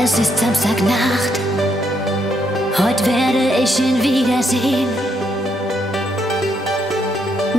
Es ist Samstagnacht. Heute werde ich ihn wiedersehen.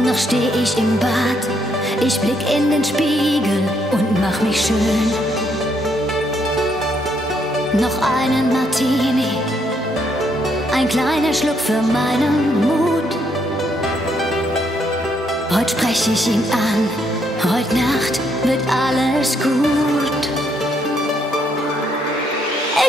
Noch steh ich im Bad. Ich blick in den Spiegel und mach mich schön. Noch einen Martini. Ein kleiner Schluck für meinen Mut. Heute sprech ich ihn an. Heute Nacht wird alles gut.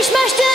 Ich möchte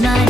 my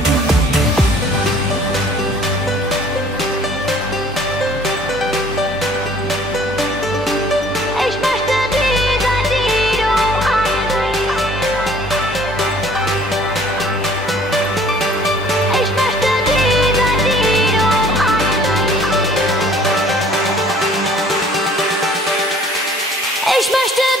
Ich möchte